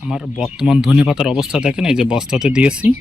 আমার বর্তমান ধনে পাতার অবস্থা দেখেন, এই যে বস্তাতে দিয়েছি।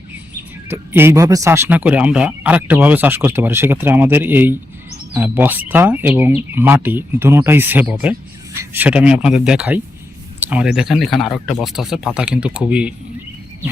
তো এইভাবে চাষ না করে আমরা আরেকটাভাবে চাষ করতে পারি। সেক্ষেত্রে আমাদের এই বস্তা এবং মাটি দুটোটাই সেভ হবে। সেটা আমি আপনাদের দেখাই। আমার এই দেখেন, এখানে আরও একটা বস্তা আছে। পাতা কিন্তু খুবই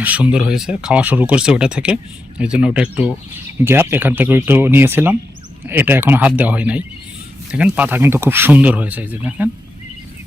সুন্দর হয়েছে। খাওয়া শুরু করছে ওটা থেকে। এই জন্য ওটা একটু গ্যাপ এখান থেকে একটু নিয়েছিলাম। এটা এখন হাত দেওয়া হয় নাই। দেখেন, পাতা কিন্তু খুব সুন্দর হয়েছে। এই যে দেখেন।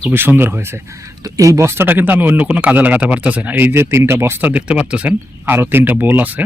খুবই সুন্দর হয়েছে। তো এই বস্তাটা কিন্তু আমি অন্য কোনো কাজে লাগাতে পারতেছি না। এই যে তিনটা বস্তা দেখতে পারতেছেন আরও তিনটা বোল আছে।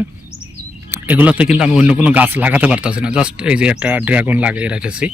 এগুলোতে কিন্তু আমি অন্য কোনো গাছ লাগাতে পারতেছি না। জাস্ট এই যে একটা ড্রাগন লাগিয়ে রেখেছি।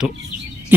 তো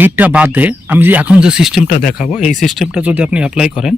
এইটা বাদে আমি যে এখন যে সিস্টেমটা দেখাবো, এই সিস্টেমটা যদি আপনি অ্যাপ্লাই করেন,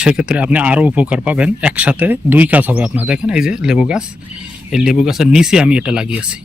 সেক্ষেত্রে আপনি আরও উপকার পাবেন। একসাথে দুই কাজ হবে আপনার। দেখেন এই যে লেবু গাছ, এই লেবু গাছের নিচে আমি এটা লাগিয়েছি।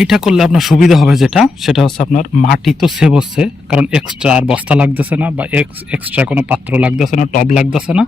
এইটা করলে আপনার সুবিধা হবে যেটা, সেটা হচ্ছে আপনার মাটি তো সেভ হচ্ছে, কারণ এক্সট্রা আর বস্তা লাগতেছে না বা এক্সট্রা কোনো পাত্র লাগতেছে না, টব লাগতেছে না।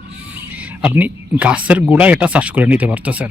আপনি গাছের গোড়া এটা চাষ করে নিতে পারতেছেন।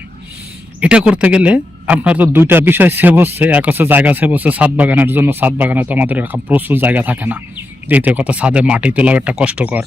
এটা করতে গেলে আপনার তো দুইটা বিষয় সেভ হচ্ছে, এক হচ্ছে জায়গা সেভ হচ্ছে, ছাদ বাগানের জন্য। ছাদ বাগানে তো আমাদের এরকম প্রচুর জায়গা থাকে না। দ্বিতীয় কথা, ছাদে মাটি তোলাও একটা কষ্টকর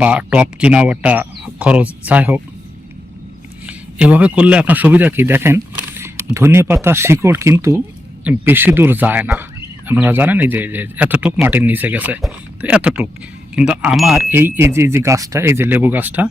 বা টপ কিনাও একটা খরচ। যাই হোক, এভাবে করলে আপনার সুবিধা কি? দেখেন ধনিয়া পাতা শিকড় কিন্তু বেশি দূর যায় না। আপনারা জানেন এই যে এতটুক মাটির নিচে গেছে। তো এতটুক। কিন্তু আমার এই এই যে এই যে গাছটা, এই যে লেবু গাছটা,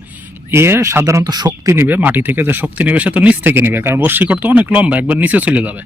এ সাধারণত শক্তি নেবে, মাটি থেকে যে শক্তি নেবে, সে তো নিচ থেকে নেবে। কারণ ওর শিকড় তো অনেক লম্বা, একবার নিচে চলে যাবে।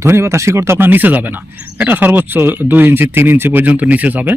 ধনিয়া পাতা শিকড় তো আপনার নিচে যাবে না। এটা সর্বোচ্চ দুই ইঞ্চি, তিন ইঞ্চি পর্যন্ত নিচে যাবে।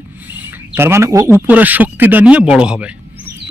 তার মানে ও উপরের শক্তিটা নিয়ে বড় হবে।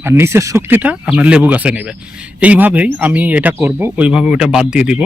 আর নিচের শক্তিটা আপনার লেবু গাছে নেবে। এইভাবেই আমি এটা করব, ওইভাবে ওটা বাদ দিয়ে দিব।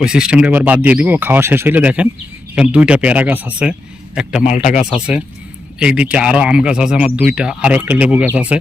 ওই সিস্টেমটা এবার বাদ দিয়ে দিব। খাওয়া শেষ হইলে দেখেন কারণ দুইটা পেয়ারা গাছ আছে, একটা মালটা গাছ আছে, এইদিকে আরও আম গাছ আছে, আমার দুইটা আরও একটা লেবু গাছ আছে।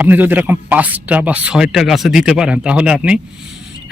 আপনি যদি এরকম পাঁচটা বা ছয়টা গাছে দিতে পারেন, তাহলে আপনি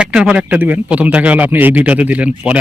একটার পর একটা দিবেন। প্রথম দেখা গেলো আপনি এই দুইটাতে দিলেন, পরে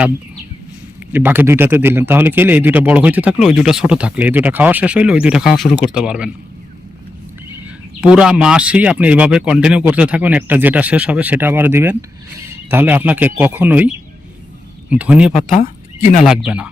বাকি দুইটাতে দিলেন। তাহলে কি এই দুইটা বড় হইতে থাকল ওই দুইটা ছোট থাকলে, এই দুইটা খাওয়া শেষ হইলে ওই দুইটা খাওয়া শুরু করতে পারবেন। পুরা মাসই আপনি এইভাবে কন্টিনিউ করতে থাকবেন একটা যেটা শেষ হবে সেটা আবার দিবেন। তাহলে আপনাকে কখনোই ধনিয়া পাতা কিনা লাগবে না।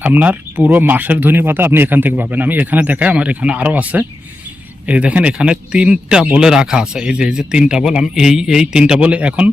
আপনার পুরো মাসের ধনিয়া পাতা আপনি এখান থেকে পাবেন। আমি এখানে দেখাই, আমার এখানে আরও আছে। এই দেখেন, এখানে তিনটা বলে রাখা আছে। এই যে এই যে তিনটা বল, আমি এই এই তিনটা বলে এখন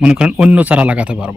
মনে করেন অন্য চারা লাগাতে পারব।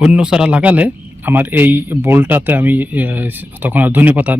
অন্য চারা লাগালে আমার এই বোলটাতে আমি তখন আর ধনিয়া পাতা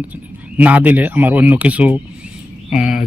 না দিলে আমার অন্য কিছু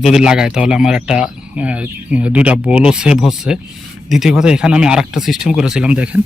যদি লাগাই, তাহলে আমার একটা দুইটা বলও সেভ হচ্ছে। দ্বিতীয় কথা, এখানে আমি আরেকটা সিস্টেম করেছিলাম, দেখেন।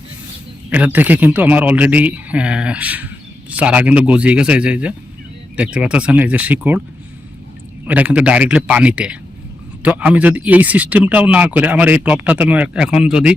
এটার থেকে কিন্তু আমার অলরেডি চারা কিন্তু গজিয়ে গেছে, এই যে এই যে, দেখতে পাচ্ছেন, এই যে শিকড়। এটা কিন্তু ডাইরেক্টলি পানিতে। তো আমি যদি এই সিস্টেমটাও না করে, আমার এই টপটাতে আমি এখন যদি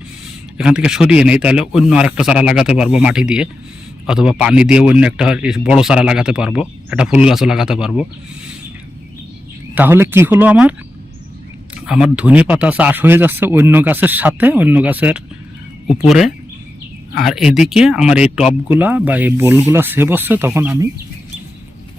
এখান থেকে সরিয়ে নেই, তাহলে অন্য আরেকটা চারা লাগাতে পারব মাটি দিয়ে, অথবা পানি দিয়ে অন্য একটা বড় চারা লাগাতে পারব, একটা ফুল গাছও লাগাতে পারব। তাহলে কি হলো আমার? আমার ধনে পাতা চাষ হয়ে যাচ্ছে অন্য গাছের সাথে, অন্য গাছের উপরে। আর এদিকে আমার এই টবগুলা বা এই বোলগুলা সেভ হচ্ছে, তখন আমি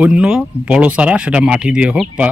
অন্য বড় চারা, সেটা মাটি দিয়ে হোক বা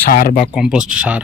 সার বা কম্পোস্ট সার,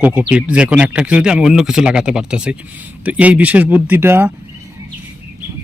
কোকোপিট, যে কোনো একটা কিছু দিয়ে আমি অন্য কিছু লাগাতে পারতেছি। তো এই বিশেষ বুদ্ধিটা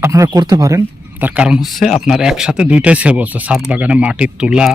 আপনারা করতে পারেন। তার কারণ হচ্ছে আপনার একসাথে দুইটাই সেভ হচ্ছে। ছাদ বাগানে মাটির তোলা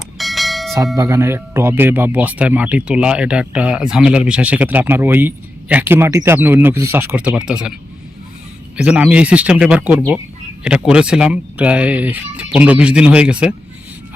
ছাদ বাগানে টবে বা বস্তায় মাটি তোলা, এটা একটা ঝামেলার বিষয়। সেক্ষেত্রে আপনার ওই একই মাটিতে আপনি অন্য কিছু চাষ করতে পারতেছেন। এই আমি এই সিস্টেমটা এবার করব। এটা করেছিলাম প্রায় পনেরো বিশ দিন হয়ে গেছে।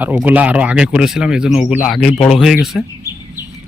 আর ওগুলো আরও আগে করেছিলাম এই জন্য ওগুলো আগেই বড় হয়ে গেছে।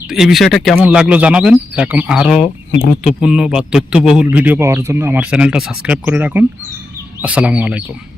তো এই বিষয়টা কেমন লাগল জানাবেন? এরকম আরও গুরুত্বপূর্ণ বা তথ্যবহুল ভিডিও পাওয়ার জন্য আমার চ্যানেলটা সাবস্ক্রাইব করে রাখুন। আসসালামু আলাইকুম।